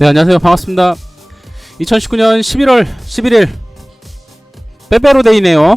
네 안녕하세요. 반갑습니다. 2019년 11월 11일 빼빼로데이네요.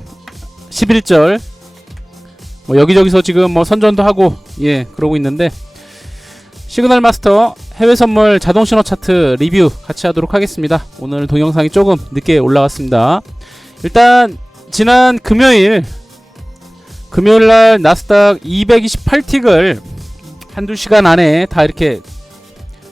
11절. 뭐 여기저기서 지금 뭐 선전도 하고 예 그러고 있는데 시그널 마스터 해외 선물 자동 신호 차트 리뷰 같이 하도록 하겠습니다. 오늘 동영상이 조금 늦게 올라왔습니다. 일단 지난 금요일 금요일날 나스닥 228틱을 한두 시간 안에 다 이렇게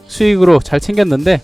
수익으로 잘 챙겼는데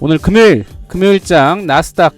오늘 금요일 금요일장 나스닥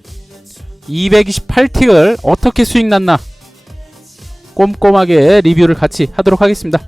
228틱을 어떻게 수익 났나 꼼꼼하게 리뷰를 같이 하도록 하겠습니다.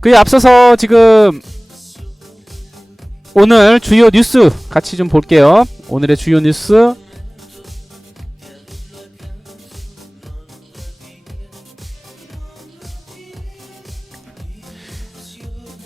그에 앞서서 지금 오늘 주요 뉴스 같이 좀 볼게요. 오늘의 주요 뉴스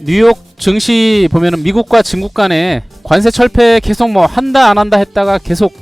뉴욕 증시 보면은 미국과 중국 간에 관세 철폐 계속 뭐 한다 안 한다 했다가 계속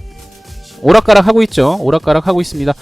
오락가락 하고 있죠. 오락가락 하고 있습니다.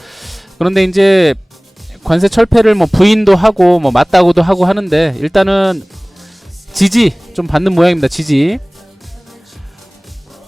그런데 이제 관세 철폐를 뭐 부인도 하고 뭐 맞다고도 하고 하는데 일단은 지지 좀 받는 모양입니다. 지지.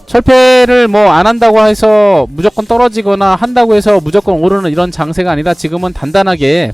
철폐를 뭐 안 한다고 해서 무조건 떨어지거나 한다고 해서 무조건 오르는 이런 장세가 아니라 지금은 단단하게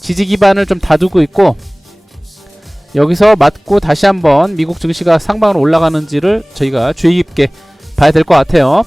지지 기반을 좀 다두고 있고 여기서 맞고 다시 한번 미국 증시가 상방으로 올라가는지를 저희가 주의 깊게 봐야 될 것 같아요.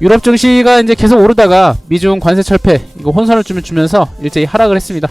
유럽 증시가 이제 계속 오르다가 미중 관세 철폐 이거 혼선을 좀 주면서 일제히 하락을 했습니다.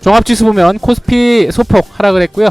종합지수 보면 코스피 소폭 하락을 했고요.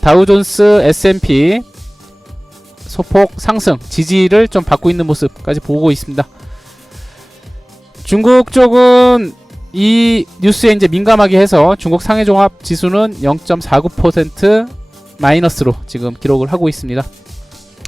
다우존스 S&P 소폭 상승 지지를 좀 받고 있는 모습까지 보고 있습니다. 중국 쪽은 이 뉴스에 이제 민감하게 해서 중국 상해 종합 지수는 0.49% 마이너스로 지금 기록을 하고 있습니다.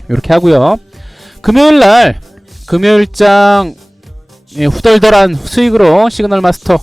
이렇게 하고요. 금요일 날 금요일장 예, 후덜덜한 수익으로 시그널 마스터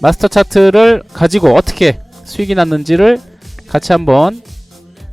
마스터 차트를 가지고 어떻게 수익이 났는지를 같이 한번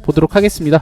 보도록 하겠습니다.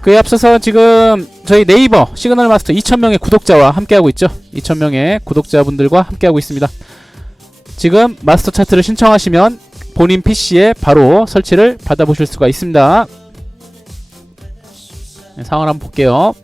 그에 앞서서 지금 저희 네이버 시그널 마스터 2,000명의 구독자와 함께하고 있죠. 2,000명의 구독자분들과 함께하고 있습니다. 지금 마스터 차트를 신청하시면 본인 PC에 바로 설치를 받아보실 수가 있습니다. 네, 상황을 한번 볼게요.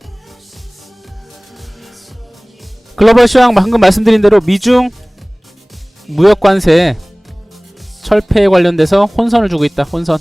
글로벌 시황 방금 말씀드린 대로 미중 무역 관세 철폐에 관련돼서 혼선을 주고 있다. 혼선.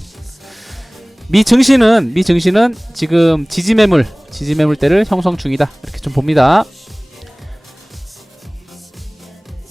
미 증시는 미 증시는 지금 지지 매물 지지 매물대를 형성 중이다. 이렇게 좀 봅니다.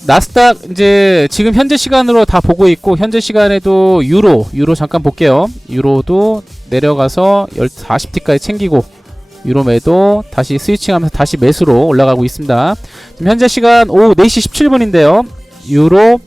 나스닥 이제 지금 현재 시간으로 다 보고 있고 현재 시간에도 유로 유로 잠깐 볼게요. 유로도 내려가서 40티까지 챙기고 유로 매도 다시 스위칭하면서 다시 매수로 올라가고 있습니다. 지금 현재 시간 오후 4시 17분인데요. 유로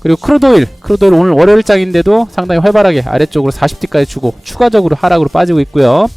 그리고 크루도일 크루도일 오늘 월요일장인데도 상당히 활발하게 아래쪽으로 40티까지 주고 추가적으로 하락으로 빠지고 있고요.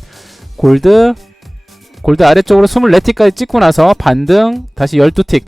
골드 골드 아래쪽으로 24티까지 찍고 나서 반등 다시 12틱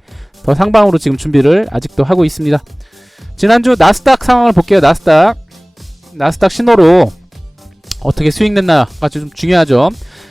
더 상방으로 지금 준비를 아직도 하고 있습니다. 지난주 나스닥 상황을 볼게요. 나스닥 나스닥 신호로 어떻게 수익 냈나가 좀 중요하죠.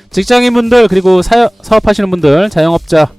직장인분들 그리고 사여, 사업하시는 분들 자영업자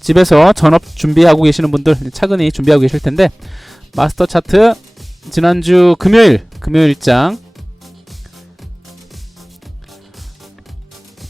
집에서 전업 준비하고 계시는 분들 차근히 준비하고 계실 텐데 마스터 차트 지난주 금요일 금요일장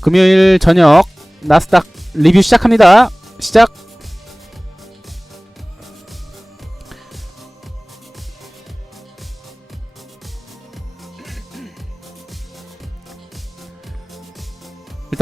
금요일 저녁 나스닥 리뷰 시작합니다. 시작.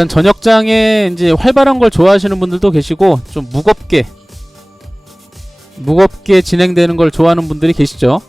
일단 저녁장에 이제 활발한 걸 좋아하시는 분들도 계시고 좀 무겁게 무겁게 진행되는 걸 좋아하는 분들이 계시죠.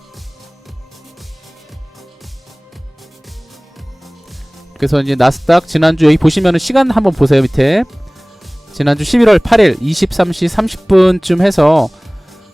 그래서 이제 나스닥 지난주 여기 보시면은 시간 한번 보세요 밑에 지난주 11월 8일 23시 30분쯤 해서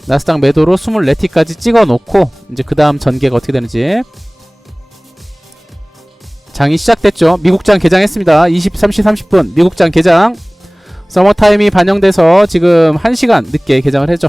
나스닥 매도로 24티까지 찍어 놓고 이제 그 다음 전개가 어떻게 되는지 장이 시작됐죠. 미국장 개장했습니다. 23시 30분 미국장 개장. 서머 타임이 반영돼서 지금 1시간 늦게 개장을 했죠.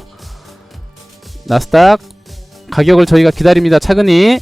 나스닥 가격을 저희가 기다립니다. 차근히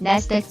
나스닥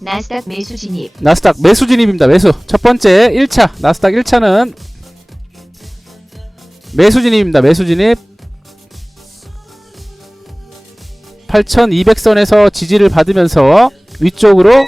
나스닥 매수 진입 나스닥 매수 진입입니다. 매수. 첫 번째 1차 나스닥 1차는 매수 진입입니다. 매수 진입 8200선에서 지지를 받으면서 위쪽으로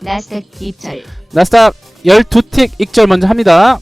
나스닥 입절. 나스닥 12틱 익절 먼저 합니다.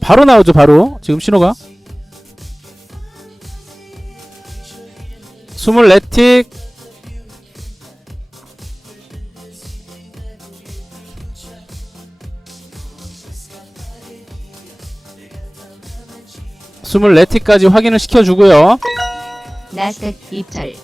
바로 나오죠, 바로. 지금 신호가. 24틱. 스물네 틱까지 확인을 시켜주고요. 나스닥 입절.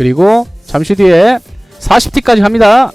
그리고 잠시 뒤에 40틱까지 갑니다.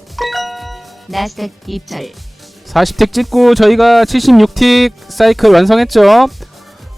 나스닥 입절. 40틱 찍고 저희가 76틱 사이클 완성했죠.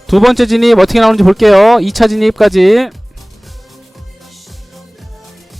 두 번째 진입 어떻게 나오는지 볼게요. 2차 진입까지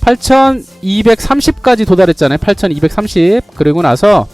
8230까지 도달했잖아요. 8230. 그리고 나서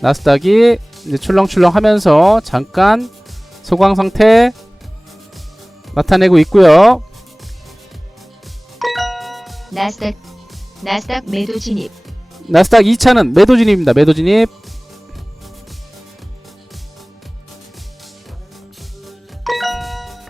나스닥이 이제 출렁출렁 하면서 잠깐 소강 상태 나타내고 있고요. 나스닥 나스닥 매도 진입. 나스닥 2차는 매도 진입입니다. 매도 진입.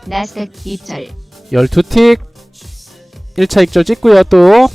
나스닥 입절. 12틱 1차 익절 찍고요 또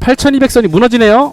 8200선이 무너지네요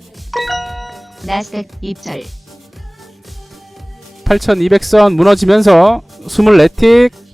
나스닥 입절. 8200선 무너지면서 24틱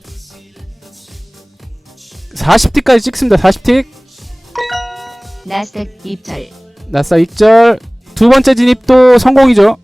40틱까지 찍습니다. 40틱 나스닥 입절. 나사 익절. 두 번째 진입도 성공이죠.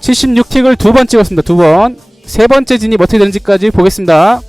76틱을 두 번 찍었습니다. 두 번 세 번째 진입 어떻게 되는지까지 보겠습니다.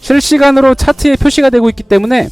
실시간으로 차트에 표시가 되고 있기 때문에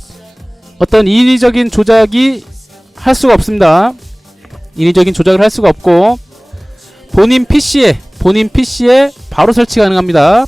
어떤 인위적인 조작이 할 수가 없습니다. 인위적인 조작을 할 수가 없고 본인 PC에 본인 PC에 바로 설치 가능합니다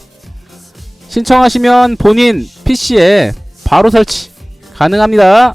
신청하시면 본인 PC에 바로 설치 가능합니다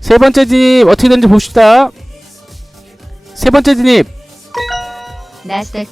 세 번째 진입 어떻게 되는지 봅시다. 세 번째 진입 나스닥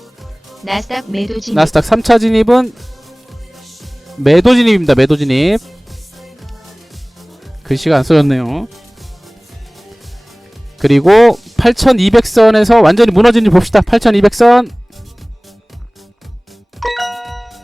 나스닥 매도 진입. 나스닥 3차 진입은 매도 진입입니다. 매도 진입. 글씨가 안 써졌네요. 그리고 8200선에서 완전히 무너진지 봅시다. 8200선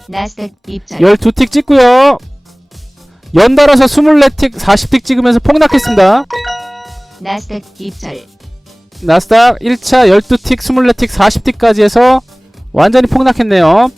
나스닥 입절. 12틱 찍고요. 연달아서 24틱, 40틱 찍으면서 폭락했습니다. 나스닥 입절. 나스닥 1차 12틱, 24틱, 40틱까지 해서 완전히 폭락했네요.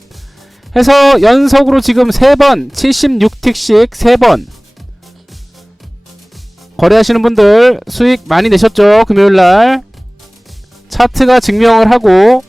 해서 연속으로 지금 3번 76틱씩 3번 거래하시는 분들 수익 많이 내셨죠? 금요일날 차트가 증명을 하고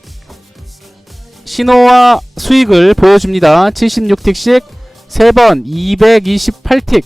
신호와 수익을 보여줍니다. 76틱씩 3번 228틱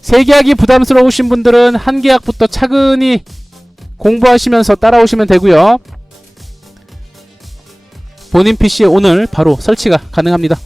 세계하기 부담스러우신 분들은 한 계약부터 차근히 공부하시면서 따라오시면 되고요. 본인 PC에 오늘 바로 설치가 가능합니다.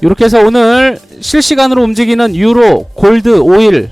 이렇게 해서 오늘 실시간으로 움직이는 유로, 골드, 오일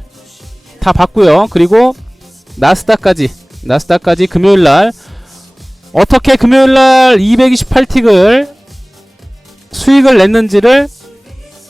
다 봤고요. 그리고 나스닥까지 나스닥까지 금요일 날 어떻게 금요일 날 228틱을 수익을 냈는지를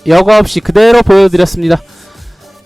여과 없이 그대로 보여드렸습니다.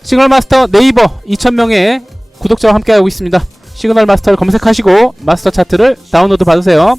시그널 마스터 네이버 2,000명의 구독자와 함께하고 있습니다. 시그널 마스터를 검색하시고 마스터 차트를 다운로드 받으세요.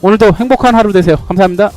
오늘도 행복한 하루 되세요. 감사합니다.